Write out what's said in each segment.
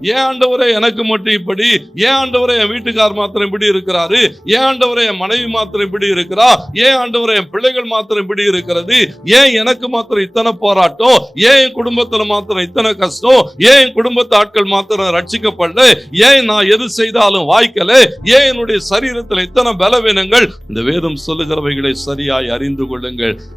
ஏன் ஆண்டவரே எனக்கு மட்டும் இப்படி? ஏன் ஆண்டவரே என் வீட்டுக்கார் மாத்திரம் இப்படி இருக்கிறாரு? ஏன் ஆண்டவரே என் மனைவி மாத்திரம் இப்படி இருக்கிறா? ஏன் ஆண்டவரே என் பிள்ளைகள் மாத்திரம் இப்படி இருக்கிறது? ஏன் எனக்கு மாத்திரம் இத்தனை போராட்டம்? ஏன் என் குடும்பத்துல மாத்திரம் இத்தனை கஷ்டம்? ஏன் என் குடும்பத்து ஆட்கள் மாத்திரம் ரட்சிக்கப்படல? ஏன் நான் எது செய்தாலும் வாய்க்கல? ஏன் என்னுடைய சரீரத்தில் இத்தனை பலவீனங்கள்? இந்த வேதம் சொல்லுகிறவைகளை சரியாய் அறிந்து கொள்ளுங்கள்.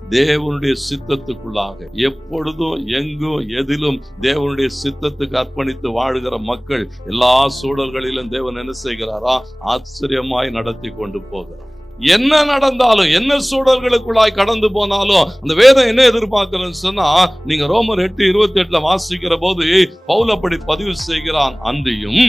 தேவனுடைய சித்தத்துக்குள்ளாக எப்பொழுதும் எங்கும் எதிலும் தேவனுடைய சித்தத்துக்கு அர்ப்பணித்து வாழ்கிற இருக்கிற மக்கள் எல்லா சூழல்களிலும் தேவன் என்ன செய்கிறாரா? ஆச்சரியமாய் நடத்தி கொண்டு போகிறார். என்ன நடந்தாலும் என்ன சூழல்களுக்குள்ளாய் கடந்து போனாலும் அந்த வேதம் என்ன எதிர்பார்க்கிறேன்னு சொன்னா நீங்க ரோமர் எட்டு இருபத்தி எட்டுல வாசிக்கிற போது பவுல் அப்படி பதிவு செய்கிறான். அன்றியும்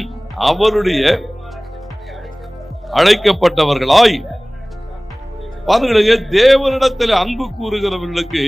அவருடைய அழைக்கப்பட்டவர்களாய் பாருங்களே தேவனிடத்தில் அன்பு கூறுகிறவர்களுக்கு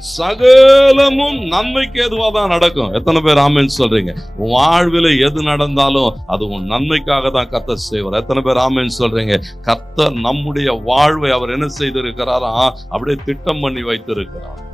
சகலமும் நன்மைக்கு எதுவாக தான் நடக்கும். எத்தனை பேர் ஆமேன்னு சொல்றீங்க? வாழ்வில் எது நடந்தாலும் அது உன் நன்மைக்காக தான் கத்த செய்வார். எத்தனை பேர் ஆமேன்னு சொல்றீங்க? கத்த நம்முடைய வாழ்வை அவர் என்ன செய்திருக்கிறாரா? அப்படியே திட்டம் பண்ணி வைத்திருக்கிறார்.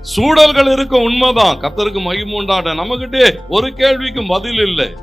சூழல்கள் இருக்க உண்மைதான். கத்தருக்கு மகிமை நம்மகிட்டே ஒரு கேள்விக்கும் பதில் இல்லை.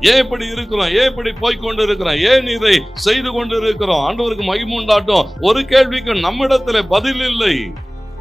ஏன் இப்படி இருக்கிறோம்? ஏன் இப்படி போய் கொண்டு இருக்கிறோம் ஏன் இதை செய்து கொண்டு இருக்கிறோம் ஆண்டவருக்கு மகிமை உண்டாட்டும். ஒரு கேள்விக்கு நம்மிடத்துல பதில் இல்லை.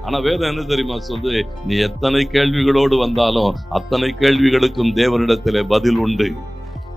ஆனா வேதம் என்ன தெரியுமா சொல்லுது? நீ எத்தனை கேள்விகளோடு வந்தாலும் அத்தனை கேள்விகளுக்கும் தேவனிடத்திலே பதில் உண்டு.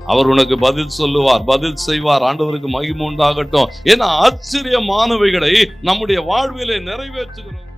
அவர் உனக்கு பதில் சொல்லுவார் பதில் செய்வார். ஆண்டவருக்கு மகிமுண்டாகட்டும் ஏன்னா ஆச்சரியமானவைகளை நம்முடைய வாழ்விலே நிறைவேற்றுகிறோம்.